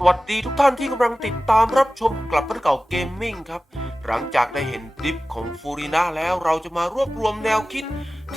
สวัสดีทุกท่านที่กำลังติดตามรับชมกลับมาเก่าเกมมิ่งครับ หลังจากได้เห็นดิฟของฟูรินาแล้วเราจะมารวบรวมแนวคิด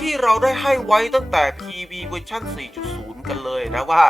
ที่เราได้ให้ไว้ตั้งแต่ PV เวอร์ชัน4.0 กันเลยนะว่า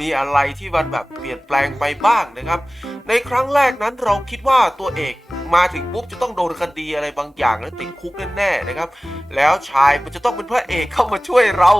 มีอะไรที่มันแบบเปลี่ยนแปลงไปบ้างนะครับ ในครั้งแรกนั้นเราคิดว่าตัวเอกมาถึงปุ๊บจะต้องโดนคดีอะไรบางอย่างแล้วติดคุกแน่ๆนะครับ แล้วชายมันจะต้องเป็นพระเอกเข้ามาช่วยเรา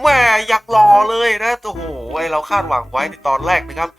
แหม่อยากรอเลยนะโอ้โหไอเราคาดหวังไว้ในตอนแรกนะครับ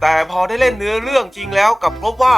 แต่พอได้เล่นเนื้อเรื่องจริงแล้วกับพบว่า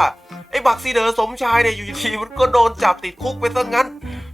ไอ้บักซีเดอร์สมชายเนี่ยอยู่ดีมันก็โดนจับติดคุกไปซะงั้น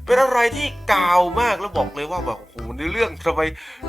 เป็นอะไรที่กาวมากแล้วบอกเลยว่าแบบโอ้โหในเรื่องทำไม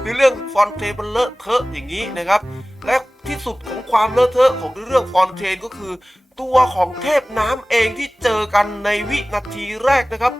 ในเรื่องฟอนเทนมันเลอะเทอะอย่างนี้นะครับ และที่สุดของความเลอะเทอะของเรื่องฟอนเทนก็คือตัวของเทพน้ำเองที่เจอกันในวินาทีแรกนะครับ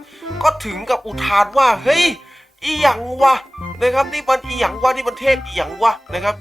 ก็ถึงกับอุทานว่าเฮ้ย อีหยังวะนะครับนี่มันอีหยังวะนี่มันเทพอีหยังวะนะครับ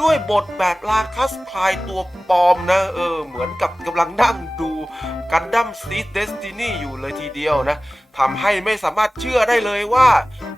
ด้วยบทแบบลาคัสพายตัวปลอมนะเออเหมือนกับกำลังนั่งดูกันดั้มซีดเดสตินีอยู่เลยทีเดียวนะทำให้ไม่สามารถเชื่อได้เลยว่า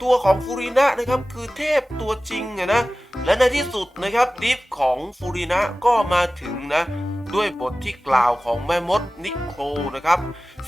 ตัวของฟูรินะนะครับคือเทพตัวจริงนะและในที่สุดนะครับดิฟของฟูรินะก็มาถึงนะ ด้วยบทที่กล่าวของแม่มดนิโคลนะครับ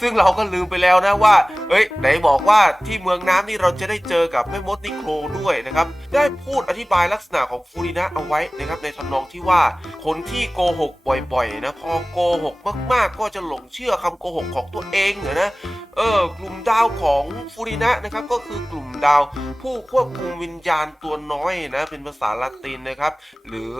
ซึ่งเราก็ลืมไปแล้วนะว่าเฮ้ยไหนบอกว่าที่เมืองน้ำนี่เราจะได้เจอกับแม่มดนิโคลด้วยนะครับ ได้พูดอธิบายลักษณะของฟูรินะเอาไว้นะครับในทำนองที่ว่าคนที่โกหกบ่อยๆนะพอโกหกมากๆ ก็จะหลงเชื่อคำโกหกของตัวเองอนะเออกลุ่มดาวของฟูรินะนะครับก็คือกลุ่มดาว ผู้ควบคุมวิญญาณตัวน้อยนะเป็นภาษาละตินนะครับ หรือ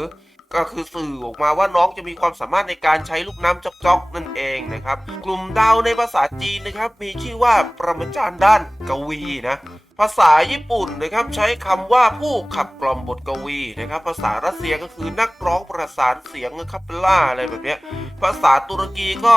ก็คือสื่อออกมาว่าน้องจะมีความสามารถในการใช้ลูกน้ำจอกๆนั่นเองนะครับ กลุ่มดาวในภาษาจีนนะครับ มีชื่อว่าประมาจารย์ด้านกวีนะภาษาญี่ปุ่นนะครับใช้คำว่าผู้ขับกล่อมบทกวีนะครับ ภาษารัสเซียก็คือนักร้องประสานเสียงคาเปล่าอะไรแบบนี้ภาษาตุรกีก็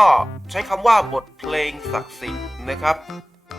ใช้คำว่าบทเพลงศักดิ์สิทธิ์นะครับ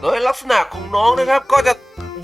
โดยลักษณะของน้องนะครับก็จะ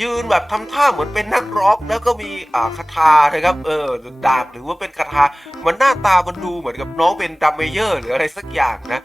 ยืนแบบทำท่าเหมือนเป็นนักร้องแล้วก็มีอ่าคาถานะครับเออดาบหรือว่าเป็นคาถามันหน้าตามันดูเหมือนกับน้องเป็นดัมเมเยอร์ หรืออะไรสักอย่างนะ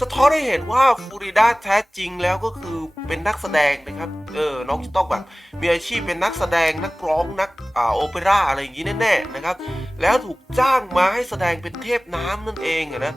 สะท้อนให้เห็นว่าฟูริดาแท้จริงแล้วก็คือเป็นนักแสดงนะครับเออน้องจะต้องแบบมีอาชีพเป็นนักแสดงนักร้องนักอ่าโอเปร่าอะไรอย่างนี้แน่ๆนะครับแล้วถูกจ้างมาให้แสดงเป็นเทพน้ำนั่นเองนะ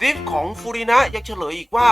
ดิฟของฟูรินะยังเฉลยอีกว่า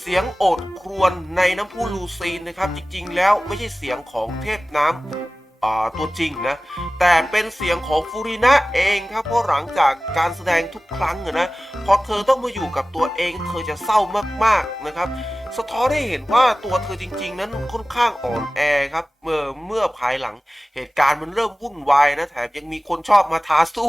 เสียงโอดครวญในน้ำพุลูซีนนะครับ จริงๆ แล้วไม่ใช่เสียงของเทพน้ำตัวจริงนะ แต่เป็นเสียงของฟูรินะเองครับ เพราะหลังจากการแสดงทุกครั้งนะพอเธอต้องมาอยู่กับตัวเอง เธอจะเศร้ามากๆนะครับ สะท้อนให้เห็นว่าตัวเธอจริง ๆ นั้นค่อนข้างอ่อนแอครับเมื่อเมื่อภายหลังเหตุการณ์มันเริ่มวุ่นวายนะแถมยังมีคนชอบมาท้าสู้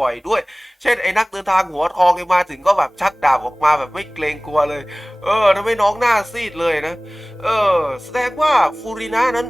บ่อยๆด้วย เช่นไอ้นักเดินทางหัวทองไอ้มาถึงก็แบบชักดาบออกมาแบบไม่เกรงกลัวเลย เออทำให้น้องหน้าซีดเลยนะ เออ แสดงว่าฟูรินะนั้น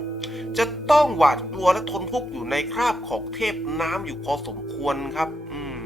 จะต้องหวาดกลัวและทนทุกข์อยู่ในคราบของเทพน้ำอยู่พอสมควรครับ อืม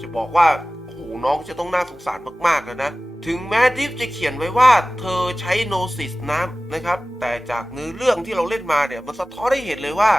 จะบอกว่าโอ้โหน้องจะต้องน่าสงสารมากๆนะนะ ถึงแม้ดิฟจะเขียนไว้ว่าเธอใช้โนซิสน้ำนะครับ แต่จากเนื้อเรื่องที่เราเล่นมาเนี่ย มันสะท้อนให้เห็นเลยว่า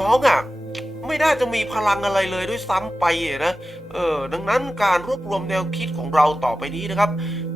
น้องอะ ไม่น่าจะมีพลังอะไรเลยด้วยซ้ำไปนะเออดังนั้นการรวบรวมแนวคิดของเราต่อไปนี้นะครับ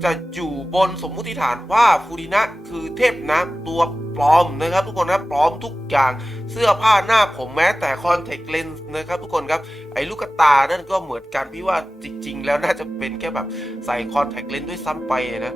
จะอยู่บนสมมุติฐานว่าฟูรินะคือเทพน้ำตัวปลอมนะครับ ทุกคนนะปลอมทุกอย่างเสื้อผ้าหน้าผมแม้แต่คอนแทคเลนส์นะครับ ทุกคนครับไอ้ลูกตานั่นก็เหมือนกันพี่ว่าจริง ๆ แล้วน่าจะเป็นแค่แบบใส่คอนแทคเลนส์ด้วยซ้ำไปนะ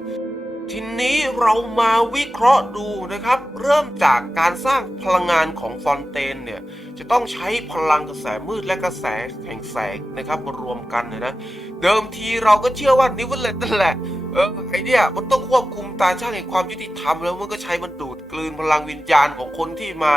ทีนี้เรามาวิเคราะห์ดูนะครับ เริ่มจากการสร้างพลังงานของฟอนเตนเนี่ยจะต้องใช้พลังกระแสมืดและกระแสแห่งแสงนะครับมารวมกันนะ เดิมทีเราก็เชื่อว่านิวเลตนั่นแหละเออไอเนี่ยมันต้องควบคุมตาช่างแห่งความยุติธรรมแล้วมันก็ใช้มันดูดกลืนพลังวิญญาณของคนที่มา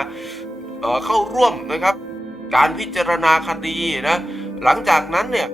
เออเข้าร่วมนะครับ การพิจารณาคดีนะหลังจากนั้นเนี่ย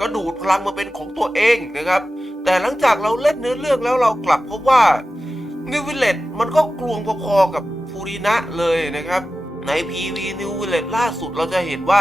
ก็ดูดพลังมาเป็นของตัวเองนะครับ แต่หลังจากเราเล่นเนื้อเรื่องแล้วเรากลับพบว่านิววิลเลตมันก็กลวงพอๆกับฟูรินะเลยนะครับ ใน PV นิววิลเลตล่าสุดเราจะเห็นว่า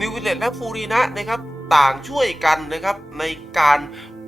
นิววิลเลตและฟูรินะนะครับต่างช่วยกันนะครับในการ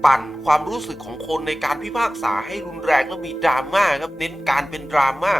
ปั่นความรู้สึกของคนในการพิพากษาให้รุนแรงและมีดราม่าครับเน้นการเป็นดราม่า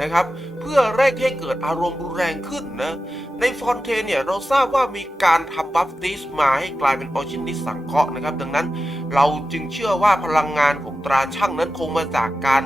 นะครับ เพื่อเร่งให้เกิดอารมณ์รุนแรงขึ้นนะ ในฟอนเทนเนี่ยเราทราบว่ามีการทำบัฟติสมาให้กลายเป็นออชินิสสังเคราะห์นะครับ ดังนั้นเราจึงเชื่อว่าพลังงานของตราช่างนั้นคงมาจากการ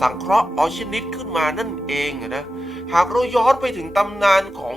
สังเคราะห์ออชินิสขึ้นมานั่นเองนะ หากเราย้อนไปถึงตำนานของ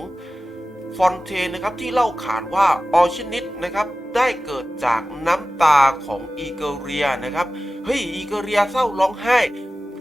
ฟอนเทนนะครับที่เล่าขานว่าออชินิดนะครับได้เกิดจากน้ำตาของอีเกเรียนะครับ เฮ้ยอีเกเรียเศร้าร้องไห้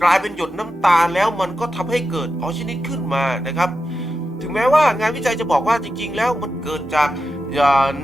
กลายเป็นหยดน้ำตาแล้วมันก็ทำให้เกิดออชินิดขึ้นมานะครับ ถึงแม้ว่างานวิจัยจะบอกว่าจริง ๆ แล้วมันเกิดจาก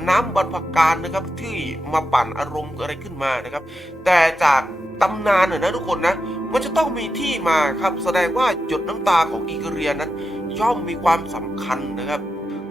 น้ำบรรพการนะครับที่มาปั่นอารมณ์อะไรขึ้นมานะครับ แต่จากตำนานน่ะนะทุกคนนะมันจะต้องมีที่มาครับแสดงว่าหยดน้ำตาของอีกเรียนั้น ย่อมมีความสำคัญนะครับ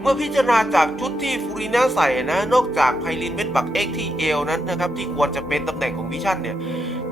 เมื่อพิจารณาจากชุดที่ฟูริน่าใส่นะนอกจากไพลินเม็ดบักเอ็กที่เอวนั้นนะครับที่ควรจะเป็นตำแหน่งของวิชั่นเนี่ย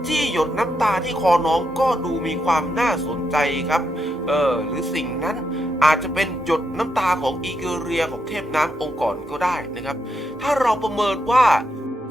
ที่หยดน้ำตาที่คอน้องก็ดูมีความน่าสนใจครับ เออ หรือสิ่งนั้นอาจจะเป็นหยดน้ำตาของอีเกเรียของเทพน้ำองค์ก่อนก็ได้นะครับ ถ้าเราประเมินว่า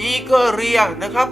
อีเกเรียนะครับ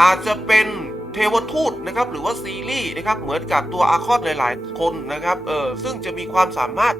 อาจจะเป็นเทวทูตนะครับหรือว่าซีรีส์นะครับเหมือนกับตัวอาคอนหลาย ๆ คนนะครับเออซึ่งจะมีความสามารถ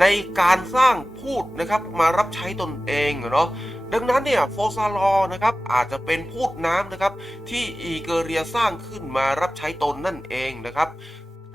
ในการสร้างพูดนะครับมารับใช้ตนเองเนาะดังนั้นเนี่ยโฟซาลอนะครับอาจจะเป็นพูดน้ำนะครับที่อีเกเรียสร้างขึ้นมารับใช้ตนนั่นเองนะครับ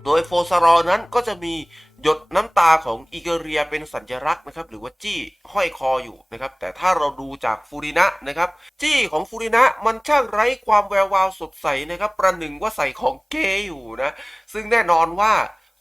โดยโฟซารอนั้นก็จะมีหยดน้ำตาของอีเกเรียเป็นสัญลักษณ์นะครับหรือว่าจี้ห้อยคออยู่นะครับแต่ถ้าเราดูจากฟูรินะนะครับจี้ของฟูรินะมันช่างไร้ความแวววาวสดใสนะครับประหนึ่งว่าใส่ของเกย์อยู่นะซึ่งแน่นอนว่า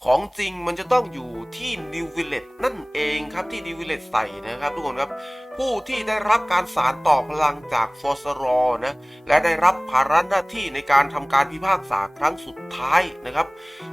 ของจริงมันจะต้องอยู่ที่นิววิลเลตนั่นเองครับที่นิววิลเลตใส่นะครับทุกคนครับ ผู้ที่ได้รับการสารต่อพลังจากฟอสรอนะและได้รับภาระหน้าที่ในการทำการพิพากษาครั้งสุดท้ายนะครับ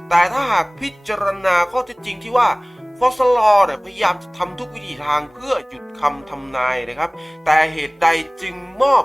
แต่ถ้าหากพิจารณาข้อเท็จจริงที่ว่าฟอสลอเนี่ยพยายามจะทำทุกวิธีทางเพื่อหยุดคำทำนายนะครับ แต่เหตุใดจึงมอบ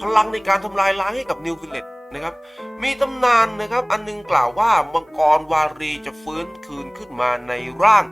พลังในการทำลายล้างให้กับนิววิลเลต นะครับ มีตำนานนะครับอันนึงกล่าวว่ามังกรวารีจะฟื้นคืนขึ้นมาในร่าง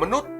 มนุษย์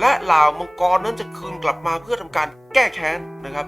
และเหล่ามังกรนั้นจะคืนกลับมาเพื่อทำการแก้แค้นนะครับ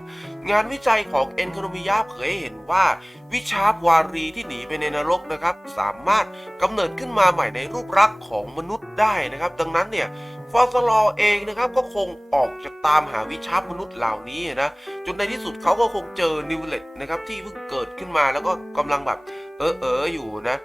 งานวิจัยของเอนโคโนมิยาเผยให้เห็นว่า วิชาบวารีที่หนีไปในนรกนะครับ สามารถกำเนิดขึ้นมาใหม่ในรูปลักษณ์ของมนุษย์ได้นะครับ ดังนั้นเนี่ย ฟอสลอเองนะครับก็คงออกจะตามหาวิชามนุษย์เหล่านี้นะจนในที่สุดเขาก็คงเจอนิวเลตนะครับที่เพิ่งเกิดขึ้นมาแล้วก็กำลังแบบเออเอออยู่นะ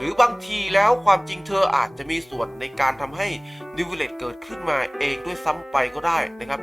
หรือบางทีแล้วความจริงเธออาจจะมีส่วนในการทำให้นิวเวลตเกิดขึ้นมาเองด้วยซ้ำไปก็ได้นะครับ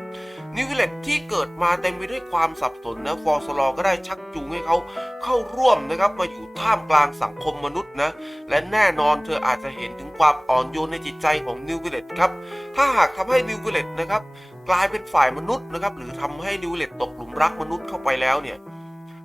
นิวเวลตที่เกิดมาเต็มไปด้วยความสับสนนะฟอร์สลอก็ได้ชักจูงให้เขาเข้าร่วมนะครับมาอยู่ท่ามกลางสังคมมนุษย์นะและแน่นอนเธออาจจะเห็นถึงความอ่อนโยนในจิตใจของนิวเวลตครับถ้าหากทำให้นิวเวลตนะครับกลายเป็นฝ่ายมนุษย์นะครับหรือทำให้นิวเลตตกหลุมรักมนุษย์เข้าไปแล้วเนี่ย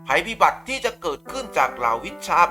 ภัยพิบัติที่จะเกิดขึ้นจากเหล่าวิชาม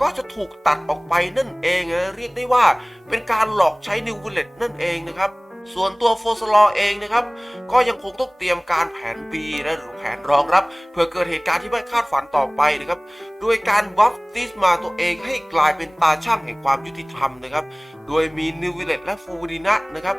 ก็จะถูกตัดออกไปนั่นเองนะเรียกได้ว่าเป็นการหลอกใช้นิวเลตนั่นเองนะครับ ส่วนตัวโฟสลอเองนะครับ ก็ยังคงต้องเตรียมการแผน B นะหรือแผนรองรับ เพื่อเกิดเหตุการณ์ที่ไม่คาดฝันต่อไปนะครับโดยการบัฟติสมาตัวเองให้กลายเป็นตาช่างแห่งความยุติธรรมนะครับ โดยมีนิววิเลตและฟูรินะนะครับ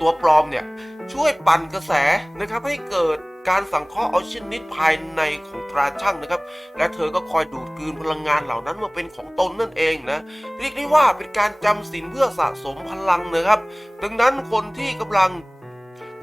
ตัวปลอมเนี่ยช่วยปั่นกระแสนะครับให้เกิด การสังเคราะห์เอาชิ้นนิดภายในของตราช่างนะครับ และเธอก็คอยดูดกลืนพลังงานเหล่านั้นมาเป็นของตนนั่นเองนะเรียกได้ว่าเป็นการจำศีลเพื่อสะสมพลังนะครับ ดังนั้นคนที่กำลัง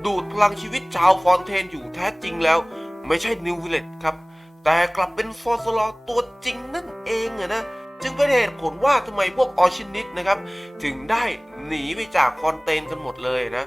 ดูดพลังชีวิตชาวฟอนเทนอยู่แท้จริงแล้ว ไม่ใช่นิววิลเลตครับ แต่กลับเป็นฟอร์สลอตัวจริงนั่นเองอะนะจึงเป็นเหตุผลว่าทำไมพวกออชินิดนะครับ ถึงได้หนีไปจากฟอนเตนกันหมดเลยนะ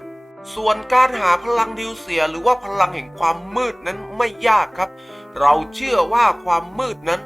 ส่วนการหาพลังดิวเสียหรือว่าพลังแห่งความมืดนั้นไม่ยากครับ เราเชื่อว่าความมืดนั้น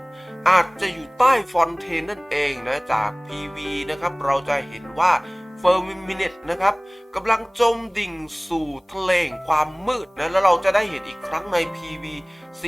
อาจจะอยู่ใต้ฟอนเทนนั่นเองนะจาก PV นะครับ เราจะเห็นว่าเฟอร์มิมิเนตนะครับกำลังจมดิ่งสู่ทะเลแห่งความมืดนะแล้วเราจะได้เห็นอีกครั้งใน PV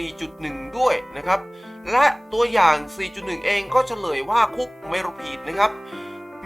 4.1 ด้วยนะครับ และตัวอย่าง 4.1 เองก็เฉลยว่าคุกเมโรพีดนะครับ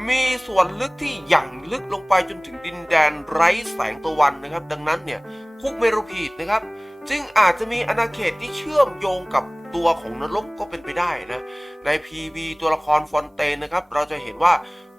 มีส่วนลึกที่หยั่งลึกลงไปจนถึงดินแดนไร้แสงตะวันนะครับ ดังนั้นเนี่ยคุกเมโรพีดนะครับ จึงอาจจะมีอาณาเขตที่เชื่อมโยงกับตัวของนรกก็เป็นไปได้นะ ใน PV ตัวละครฟอนเตนนะครับ เราจะเห็นว่า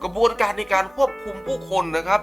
กระบวนการในการควบคุมผู้คนนะครับ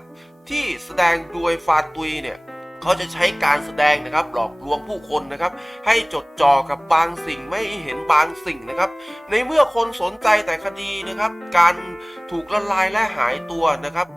ที่แสดงโดยฟาตุยเนี่ย เขาจะใช้การแสดงนะครับ หลอกลวงผู้คนนะครับ ให้จดจ่อกับบางสิ่งไม่เห็นบางสิ่งนะครับ ในเมื่อคนสนใจแต่คดีนะครับ การถูกละลายและหายตัวนะครับ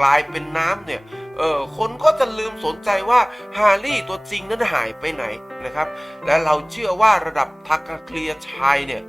กลายเป็นน้ำเนี่ยเออคนก็จะลืมสนใจว่าฮาร์รี่ตัวจริงนั้นหายไปไหนนะครับ และเราเชื่อว่าระดับทักเคลียร์ชายเนี่ย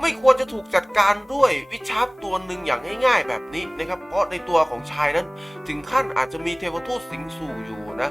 ไม่ควรจะถูกจัดการด้วยวิชาตัวหนึ่งอย่างง่ายๆแบบนี้นะครับ เพราะในตัวของชายนั้น ถึงขั้นอาจจะมีเทวทูตสิงสู่อยู่นะ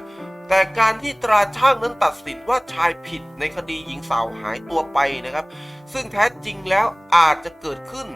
แต่การที่ตราช่างนั้นตัดสินว่าชายผิดในคดีหญิงสาวหายตัวไปนะครับ ซึ่งแท้จริงแล้วอาจจะเกิดขึ้น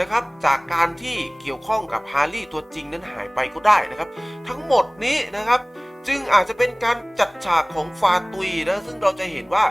นะครับจากการที่เกี่ยวข้องกับฮาร์ลี่ตัวจริงนั้นหายไปก็ได้นะครับ ทั้งหมดนี้นะครับ จึงอาจจะเป็นการจัดฉากของฟาตุยนะซึ่งเราจะเห็นว่า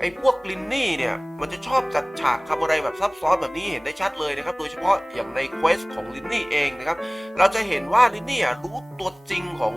ไอ้พวกลินนี่เนี่ย มันจะชอบจัดฉากทำอะไรแบบซับซ้อนแบบนี้เห็นได้ชัดเลยนะครับ โดยเฉพาะอย่างในเควสของลินนี่เองนะครับ เราจะเห็นว่าลินนี่รู้ตัวจริงของ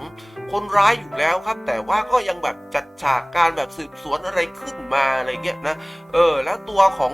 คนร้ายอยู่แล้วครับ แต่ว่าก็ยังแบบจัดฉากการแบบสืบสวนอะไรขึ้นมาอะไรเงี้ยนะ เออ แล้วตัวของ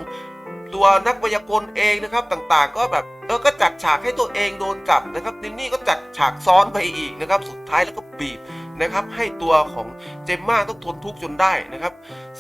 ตัวนักวยากลเองนะครับต่างๆ ก็แบบเออก็จัดฉากให้ตัวเองโดนจับนะครับลินนี่ก็จัดฉากซ้อนไปอีกนะครับ สุดท้ายแล้วก็บีบนะครับให้ตัวของเจมมาต้องทนทุกข์จนได้นะครับ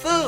ซึ่ง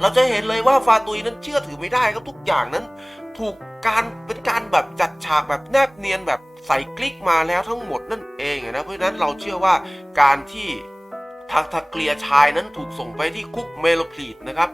เราจะเห็นเลยว่าฟาตุยนั้นเชื่อถือไม่ได้ครับทุกอย่างนั้น ถูกการเป็นการแบบจัดฉากแบบแนบเนียนแบบใส่คลิกมาแล้วทั้งหมดนั่นเองนะเพราะฉะนั้นเราเชื่อว่าการที่ทางทาเกลียชายนั้นถูกส่งไปที่คุกเมโลพลีดนะครับ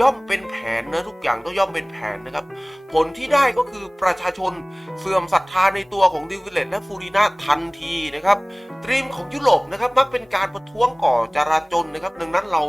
ย่อมเป็นแผนนะทุกอย่างต้องย่อมเป็นแผนนะครับ ผลที่ได้ก็คือประชาชนเสื่อมศรัทธาในตัวของดิวิเลตและฟูรินาทันทีนะครับตรีมของยุโรปนะครับมักเป็นการประท้วงก่อจราจนนะครับ ดังนั้นเรา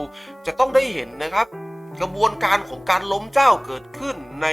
จะต้องได้เห็นนะครับ กระบวนการของการล้มเจ้าเกิดขึ้นใน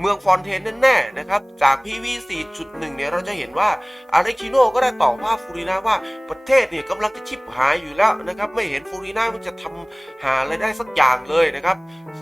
เมืองฟอนเทนแน่ๆนะครับ จาก PV 4.1 เนี่ยเราจะเห็นว่าอาเลคิโนก็ได้ต่อว่าฟูรินาว่าประเทศเนี่ยกำลังจะชิบหายอยู่แล้วนะครับ ไม่เห็นฟูรินามันจะทำหาอะไรได้สักอย่างเลยนะครับ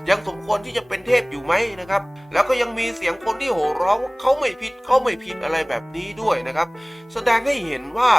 ยังสมควรที่จะเป็นเทพอยู่ไหมนะครับ แล้วก็ยังมีเสียงคนที่โห่ร้องว่าเขาไม่ผิดเขาไม่ผิดอะไรแบบนี้ด้วยนะครับ แสดงให้เห็นว่า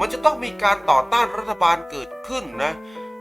มันจะต้องมีการต่อต้านรัฐบาลเกิดขึ้นนะ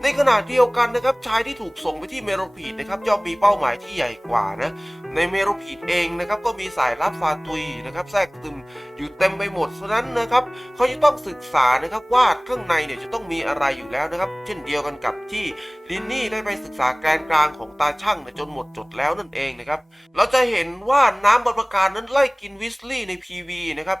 ในขณะเดียวกันนะครับชายที่ถูกส่งไปที่เมโรพีดนะครับย่อมมีเป้าหมายที่ใหญ่กว่านะในเมโรพีดเองนะครับก็มีสายลับฟาตุยนะครับแทรกซึมอยู่เต็มไปหมดฉะนั้นนะครับเขาจะต้องศึกษานะครับว่าข้างในเนี่ยจะต้องมีอะไรอยู่แล้วนะครับ เช่นเดียวกันกับที่ลินนี่ได้ไปศึกษาแกนกลางของตาช่างจนหมดจดแล้วนั่นเองนะครับเราจะเห็นว่าน้ำบรรพการนั้นไล่กินวิสลี่ใน PV นะครับ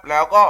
แล้วก็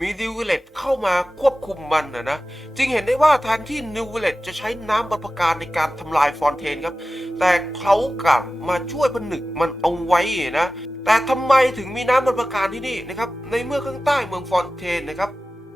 มีดิวิเลตเข้ามาควบคุมมันนะนะจึงเห็นได้ว่าแทนที่นิวเวลตจะใช้น้ำบรรพการในการทำลายฟอนเทนครับ แต่เขากลับมาช่วยผนึกมันเอาไว้นะ แต่ทำไมถึงมีน้ำบรรพการที่นี่นะครับ ในเมื่อข้างใต้เมืองฟอนเทนนะครับ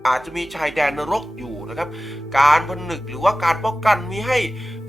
อาจจะมีชายแดนนรกอยู่นะครับ การผนึกหรือว่าการป้องกันมีให้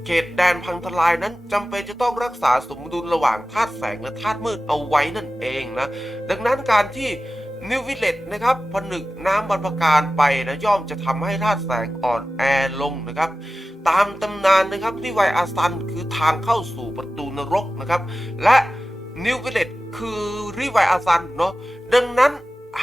เขตแดนพังทลายนั้นจำเป็นจะต้องรักษาสมดุลระหว่างธาตุแสงและธาตุมืดเอาไว้นั่นเองนะ ดังนั้นการที่ นิววิเลตนะครับผนึกน้ำบรรพการไปนะย่อมจะทำให้ธาตุแสงอ่อนแอลงนะครับ ตามตำนานนะครับที่ไวอาซันคือทางเข้าสู่ประตูนรกนะครับ และนิววิเลตคือริไวอาซันเนาะดังนั้น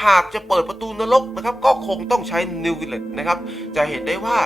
หากจะเปิดประตูนรกนะครับ ก็คงต้องใช้นิววิเลตนะครับ จะเห็นได้ว่า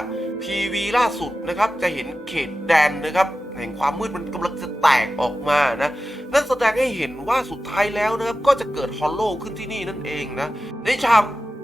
PV ล่าสุดนะครับ จะเห็นเขตแดนนะครับ แห่งความมืดมันกำลังจะแตกออกมานะนั่นแสดงให้เห็นว่าสุดท้ายแล้วนะครับก็จะเกิดฮอลโลขึ้นที่นี่นั่นเองนะในฉาก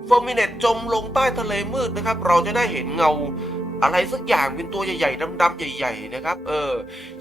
ฟอร์มิเนตจมลงใต้ทะเลมืดนะครับ เราจะได้เห็นเงาอะไรสักอย่างเป็นตัวใหญ่ๆดำๆใหญ่ ๆ นะครับ เออ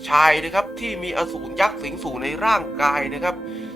ชายนะครับที่มีอสูรยักษ์สิงสู่ในร่างกายนะครับ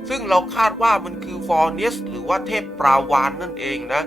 ซึ่งเราคาดว่ามันคือฟอร์เนสหรือว่าเทพปราวานนั่นเองนะ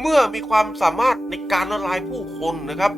เมื่อมีความสามารถในการละลายผู้คนนะครับ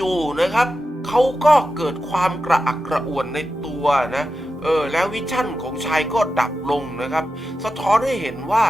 จู่ๆนะครับ เขาก็เกิดความกระอักกระอ่วนในตัวนะ เออ แล้ววิชั่นของชายก็ดับลงนะครับ สะท้อนให้เห็นว่า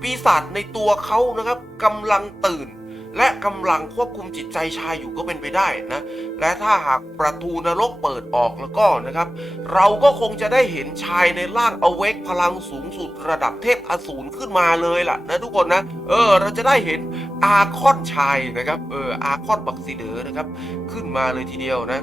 ปีศาจในตัวเขานะครับกำลังตื่น และกำลังควบคุมจิตใจชายอยู่ก็เป็นไปได้นะ และถ้าหากประตูนรกเปิดออกแล้วก็นะครับ เราก็คงจะได้เห็นชายในร่างอเวกพลังสูงสุดระดับเทพอสูรขึ้นมาเลยล่ะนะทุกคนนะ เออ เราจะได้เห็น อาคอนชายนะครับเอออาคอนบักซีเดอร์นะครับ ขึ้นมาเลยทีเดียวนะ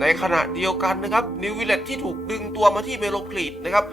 ในขณะเดียวกันนะครับนิววิลเลตที่ถูกดึงตัวมาที่เมโลพลีดนะครับ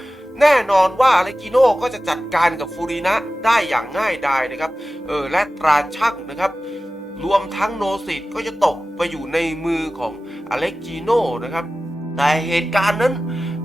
แน่นอนว่าอเลกิโน่ก็จะจัดการกับฟูรินะได้อย่างง่ายดายนะครับเออและตราช่างนะครับ รวมทั้งโนซิตก็จะตกไปอยู่ในมือของอเล็กจิโน่นะครับแต่เหตุการณ์นั้น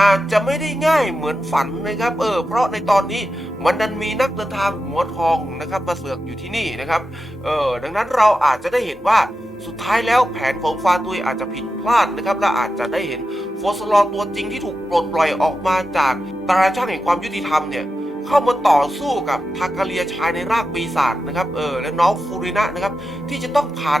อาจจะไม่ได้ง่ายเหมือนฝันนะครับ เออ เพราะในตอนนี้มันดันมีนักเดินทางหัวทองนะครับมาเสือกอยู่ที่นี่นะครับ เออดังนั้นเราอาจจะได้เห็นว่าสุดท้ายแล้วแผนของฟาตุยอาจจะผิดพลาดนะครับ และอาจจะได้เห็นโฟสลอตัวจริงที่ถูกปลดปล่อยออกมาจากตราช่างแห่งความยุติธรรมเนี่ย เข้ามาต่อสู้กับทากาเลียชายในรางปีศาจนะครับเออและน้องฟูรินะนะครับที่จะต้องผ่าน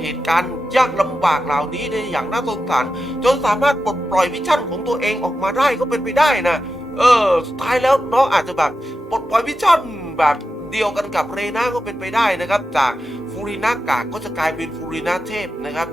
เหตุการณ์ยากลำบากเหล่านี้ได้อย่างน่าสงสารจนสามารถปลดปล่อยวิชั่นของตัวเองออกมาได้ก็เป็นไปได้นะเออสุดท้ายแล้วน้องอาจจะแบบปลดปล่อยวิชั่นแบบเดียวกันกับเรนาก็เป็นไปได้นะครับ จากฟูรินากากก็จะกลายเป็นฟูรินาเทพนะครับ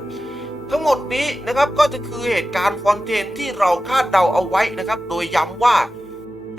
ทั้งหมดนี้นะครับก็จะคือเหตุการณ์คอนเทนต์ที่เราคาดเดาเอาไว้นะครับ โดยย้ำว่า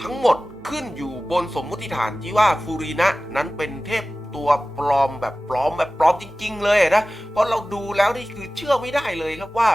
ทั้งหมด ขึ้นอยู่บนสมมติฐานที่ว่าฟูรินะนั้นเป็นเทพตัวปลอมแบบปลอมแบบปลอมจริง ๆ เลยนะ เพราะเราดูแล้วนี่คือเชื่อไม่ได้เลยครับว่า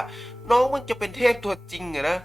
น้องมันจะเป็นเทพตัวจริงอนะ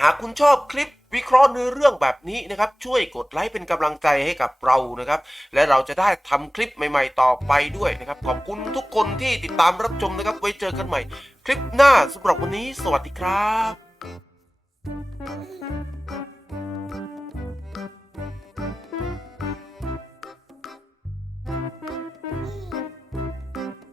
หากคุณชอบคลิปวิเคราะห์เนื้อเรื่องแบบนี้นะครับ ช่วยกดไลค์เป็นกำลังใจให้กับเรานะครับ และเราจะได้ทำคลิปใหม่ ๆ ต่อไปด้วยนะครับ ขอบคุณทุกคนที่ติดตามรับชมนะครับ ไว้เจอกันใหม่ คลิปหน้าสำหรับวันนี้ สวัสดีครับ